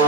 สวั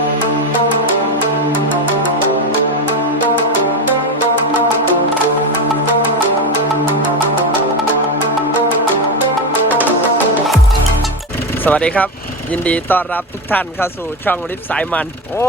สดีครับ ยินดีต้อนรับทุกท่านเข้าสู่ช่องลิฟต์สายมัน โอ้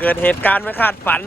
เกิดเหตุการณ์ไม่คาดฝัน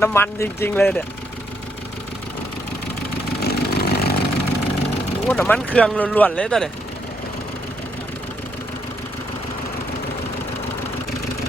น้ำมันจริง ๆ เลยเนี่ยโอ้น้ำมันเครื่องล้วนๆเลยตัวเนี่ย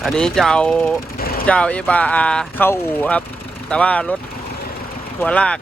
อันนี้จะเอาเจ้าเอบาอาเข้าอู่ครับ แต่ว่ารถหัวลาก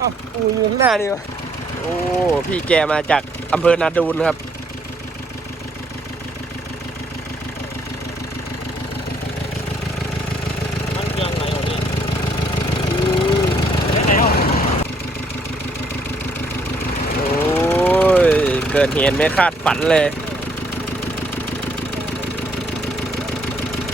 อ้าอู่อยู่ข้างหน้านี่วะโอ้พี่แกมาจากอำเภอนาดูนครับมันเครื่องไหนวะเนี่ยไหนออกโอ้ยเกิดเหตุไม่คาดฝันเลย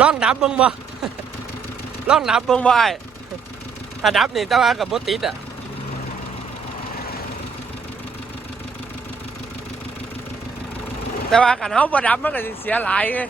ลองดับเบิ่งบ่ลองดับเบิ่งบ่ไอ้ถ้าดับนี่แต่ว่ากับบติดอะแต่ว่าขันเฮาบ่ดับมันก็สิเสียหลายไง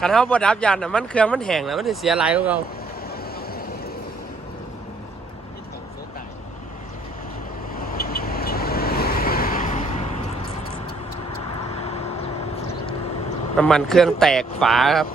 ขันเฮาบ่ดับยานน่ะมันเครื่องมันแห้งแล้วมันสิเสียหลายกว่าเรา ที่ของโซตาย น้ำมันเครื่องแตกฝาครับ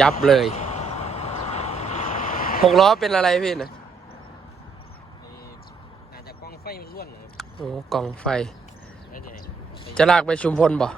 ยับเลยหกล้อเป็นอะไรพี่นะเอ่ออาจจะกล้องไฟมันร่วนนะครับโอ้กล่องไฟแล้วเดี๋ยวไปจะลากไปชุมพลบ่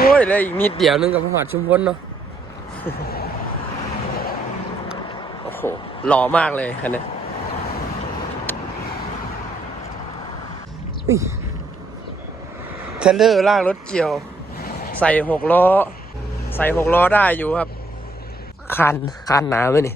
โอ้ยเหลยอีกนิดเดียวนึงกับหอดชุมพลเนาะโอ้โหหล่อมากเลยคันนี้อุ๊ยเทรลเลอร์ลากรถเกี่ยว ใส่หกล้อ ใส่หกล้อได้อยู่ครับ คัน คันหนาไหมนี่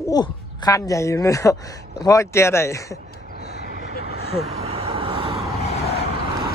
อู้คันใหญ่อยู่เลยนะเพราะแกได้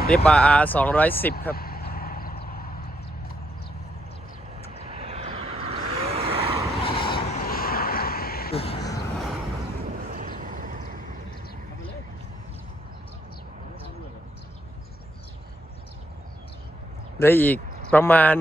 นี่ปลาอาสองร้อยสิบครับ เหลืออีกประมาณ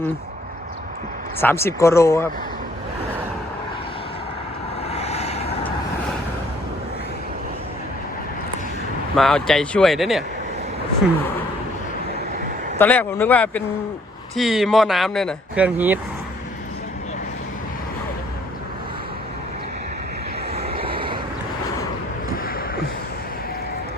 30กิโลครับ มาเอาใจช่วยนะเนี่ย ตอนแรกผมนึกว่าเป็นที่หม้อน้ำเนี่ยนะเครื่องฮีท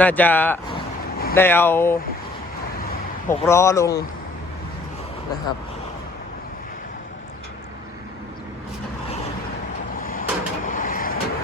น่าจะได้เอาหกล้อลงนะครับ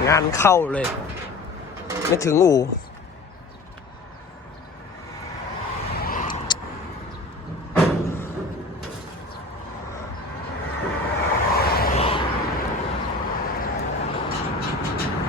งานเข้าเลย ไม่ถึงอู่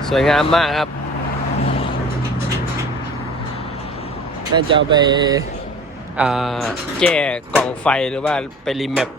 สวยงามมากครับ น่าจะเอาไปแก้กล่องไฟหรือว่าไปรีแมป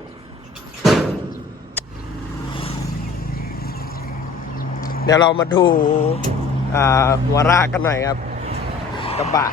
เดี๋ยวเรามาดูาหัวรากกันหน่อยครับ กระบะ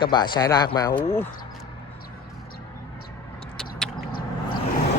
กระบะใช้รากมาโอ้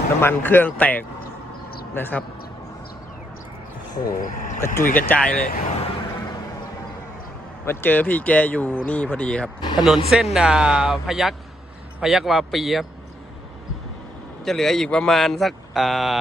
น้ำมันเครื่องแตกนะครับโอ้โหกระจุยกระจายเลย มาเจอพี่แกอยู่นี่พอดีครับ ถนนเส้นอ่าพยักพยักวาปีครับ จะเหลืออีกประมาณสักอ่า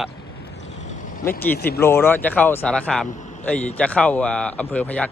ไม่กี่สิบโลเนาะจะเข้าสารคาม เอ้ยจะเข้าอ่าอำเภอพยัค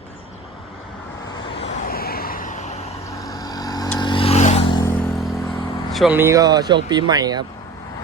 ช่วงนี้ก็ช่วงปีใหม่ครับ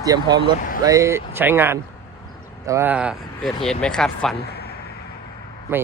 เตรียมพร้อมรถไว้ใช้งาน แต่ว่าเกิดเหตุไม่คาดฝัน ไม่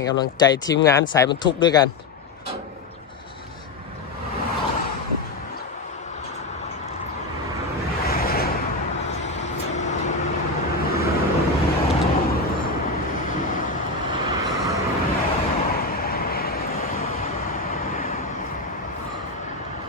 ให้กำลังใจทีมงานสายบรรทุกด้วยกัน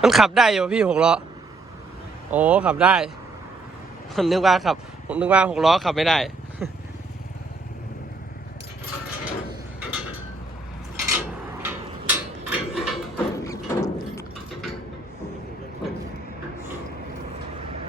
มันขับได้อยู่พี่หกล้อ โอ้ ขับได้ผมนึกว่าขับผมนึกว่าหกล้อขับไม่ได้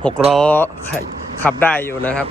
หกล้อขับได้อยู่นะครับ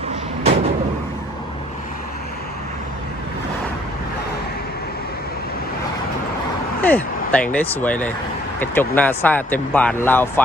แต่งได้สวยเลย กระจกหน้าซ่าเต็มบานราวไฟ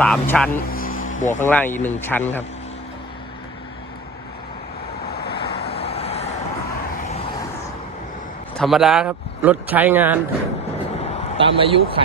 สามชั้น บวกข้างล่างอีกหนึ่งชั้นครับธรรมดาครับ รถใช้งาน ตามอายุไข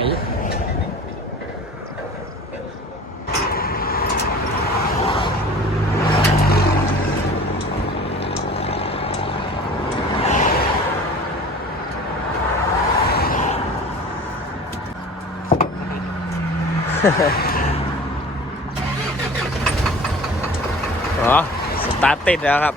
อ๋อ สตาร์ทติดแล้วครับ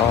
อ๋อ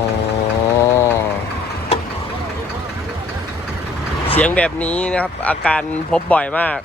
เสียงแบบนี้นะครับ อาการพบบ่อยมาก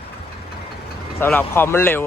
สำหรับคอมมันเร็ว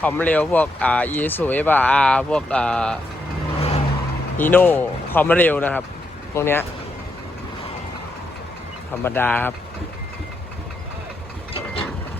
คอมมันเร็วพวกอ่าอีสุยบาอาพวกอ่าฮีโน่คอมมันเร็วนะครับ พวกเนี้ย ธรรมดาครับ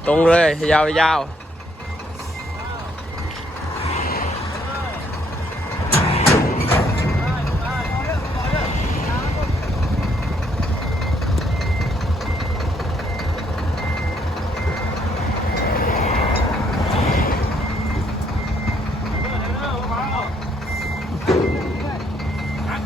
ตรงเลยยาวๆ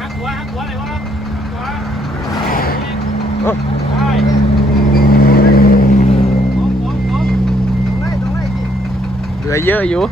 หักหัวหักหัวอะไรวะหัว เอ้า ได้ตรงตรงตรง เหลือเยอะอยู่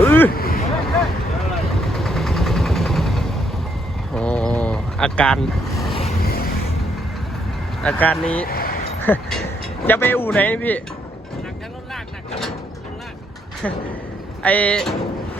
อื้อโอ้ อาการ อาการนี้ จะไปอู่ไหนพี่ หนักทั้งรถลากหนักทั้งรถลาก ไอ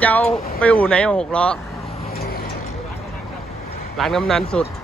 เจ้าไปอู่ไหนมาหกล้อหลังน้ำนันสุดโอ้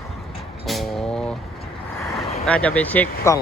น่าจะไปเช็คกล่อง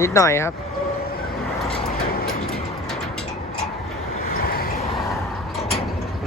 นิดหน่อยครับ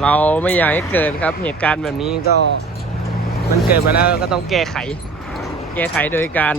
เราไม่อยากให้เกิดครับ เหตุการณ์แบบนี้ก็มันเกิดมาแล้วก็ต้องแก้ไข แก้ไขโดยการ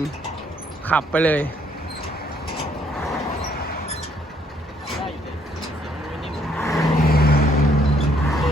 ขับไปเลยอันนิ่ม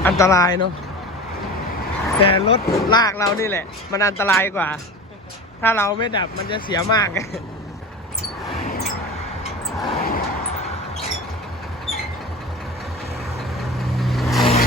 อันตรายเนาะแต่รถลากเรานี่แหละ มันอันตรายกว่า ถ้าเราไม่ดับมันจะเสียมาก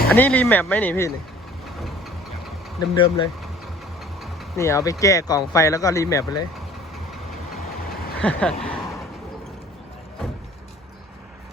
อันนี้รีแมปไหมนี่พี่นี่เดิมๆเลย นี่เอาไปแก้กล่องไฟแล้วก็รีแมปไปเลย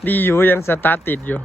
ดีอยู่ยังสตาร์ทติดอยู่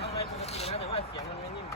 ทำอะไรปกตินะแต่ว่าเสียงมันไม่นิ่ม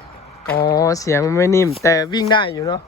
อ๋อ เสียงไม่นิ่ม แต่วิ่งได้อยู่เนาะ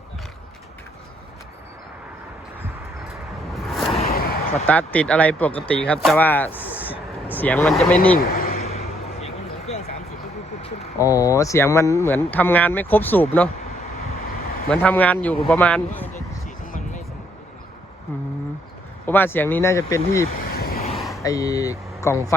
สตารติดอะไรปกติครับ แต่ว่าเสียงมันจะไม่นิ่งเสียงมันเหมือนเครื่องสามสิบอ๋อเสียงมันเหมือนทำงานไม่ครบสูบเนาะเหมือนทำงานอยู่ประมาณเพราะว่าเสียงนี้น่าจะเป็นที่ ไอ้กล่องไฟ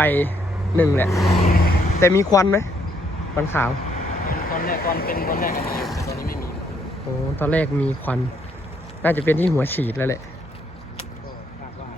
หนึ่งแหละ แต่มีควันไหมควันขาว แรกตอนเป็นตอนแรกอะแต่ตอนนี้ไม่มีโอ้ตอนแรกมีควัน น่าจะเป็นที่หัวฉีดแล้วแหละก็คาดว่า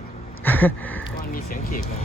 เพราะมันมีเสียงเขกเลย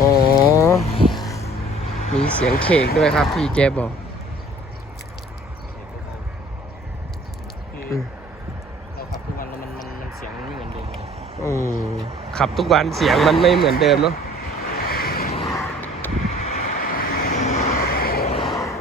อ๋อ มีเสียงเคกด้วยครับ พี่แกบอกคืออเราขับทุกวันแล้วมันมันมันเสียงมันไม่เหมือนเดิมเลยอืมขับทุกวันเสียงมันไม่เหมือนเดิมเนาะ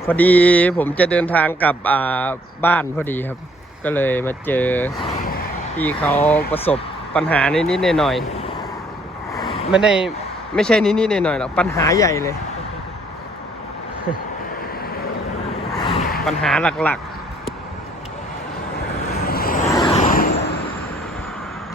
อดีผมจะเดินทางกลับอ่าบ้านพอดีครับ ก็เลยมาเจอที่เขาประสบปัญหานิดๆหน่อยๆไม่ได้ไม่ใช่นิดๆหน่อยๆหรอกปัญหาใหญ่เลย ปัญหาหลักๆ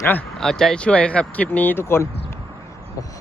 อะเอาใจช่วยครับคลิปนี้ทุกคน โอ้โห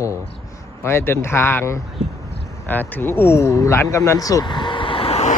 ขอให้เดินทางอ่าถึงอู่ร้านกำนันสุด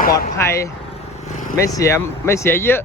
ปลอดภัยไม่เสียไม่เสียเยอะ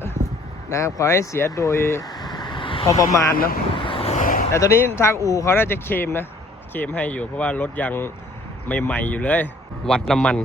นะครับขอให้เสียโดยพอประมาณเนาะแต่ตอนนี้ทางอู่เขาน่าจะเคมนะเคมให้อยู่เพราะว่ารถยังใหม่ๆอยู่เลย วัดน้ำมัน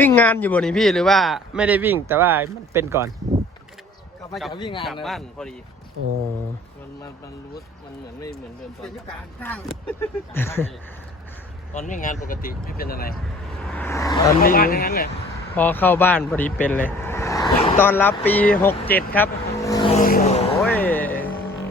วิ่งงานอยู่บนนี้พี่หรือว่าไม่ได้วิ่งแต่ว่ามันเป็นก่อน ลับมาจากวิ่งงานกลับบ้านพอดี โอ้มันมันมันรู้มันเหมือนไม่เหมือนเดิมตอนเป็นยุคการสร้างตอนวิ่งงานปกติไม่เป็นอะไรตอนเข้าวิ่งบ้านทั้งนั้นเลยพอเข้าบ้านพอดีเป็นเลย ตอนรับปี 67 ครับ โอ้ย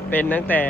เป็นตั้งแต่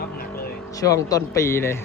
รับหนักเลยช่วงต้นปีเลย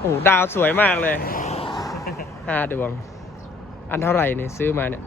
โอ้ดาวสวยมากเลยห้าดวง อันเท่าไหร่เนี่ยซื้อมาเนี่ย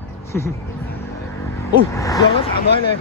อู้ดวงละสามร้อยเลย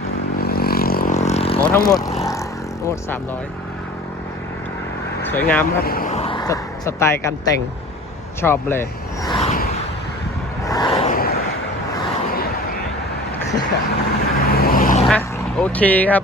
โอ้ทั้งหมดทั้งหมดสามร้อยสวยงามครับสสไตล์การแต่งชอบเลย อะ โอเคครับ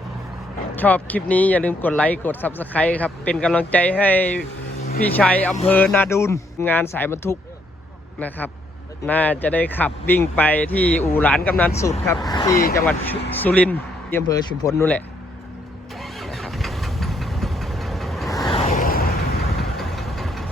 ชอบคลิปนี้อย่าลืมกดไลค์ กด Subscribe ครับ เป็นกำลังใจให้พี่ชัยอำเภอนาดูนงานสายบรรทุกนะครับ น่าจะได้ขับวิ่งไปที่อู่หลานกำนันสุดครับ ที่จังหวัดสุรินทร์ที่อำเภอชุมพลนู่นแหละ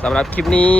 สำหรับคลิปนี้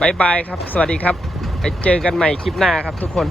บายบายครับ สวัสดีครับ ไปเจอกันใหม่คลิปหน้าครับทุกคน